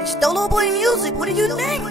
It's Dolo Boy Music. What do you think?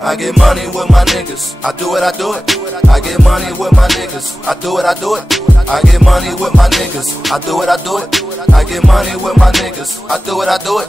I get money with my niggas. I do it, I do it. I get money with my niggas. I do it, I do it. I get money with my niggas. I do it, I do it. I get money with my niggas. I do it, I do it.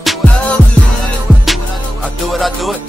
I do it, I do it.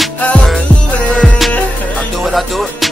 I do it, I do it.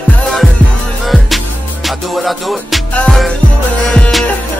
I do it, I do it.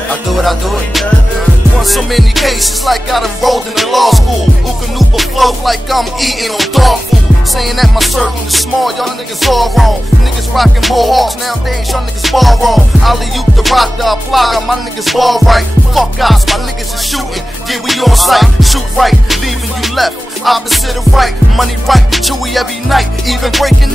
I do it, I do it. Won so many cases like I done rolled in the law school. Noopa flow like I'm eating on dog food. Saying that my circle is small, y'all niggas all wrong. Niggas rockin' mohawks nowadays, y'all niggas ball wrong. Ollie you the rock, the plaga, my niggas ball right. Fuck guys, my niggas is shooting. Yeah, we on sight, shoot right, leaving you left. Opposite of right, money right, chewy every night, even breaking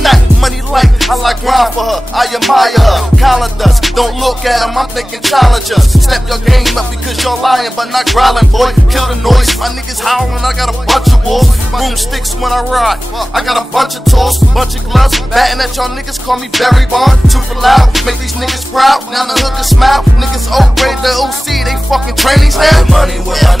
night. Money light, I like grind for her, I admire her. Calendars, don't look at them, I'm thinking challengers. Step your game up because you're lying, but not growling, boy. Kill the noise, my niggas howling, I got a bunch of wolves. Broomsticks when I ride, I got a bunch of tools, bunch of gloves. Batting at y'all niggas, call me Barry Bond. Too for loud, make these niggas proud. Now the hook is smile, niggas upgrade the OC, they fucking trainees now. I money with my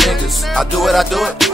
niggas, I do it, I do it.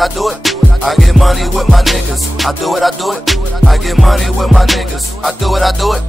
I do it. I get money with my niggas, I do it, I do it. I get money with my niggas, I do it, I do it.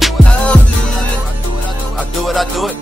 I do it, I do it.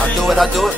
I do it, I do it.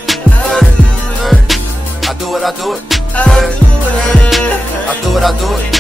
I do it, I do it. I do it, I do it.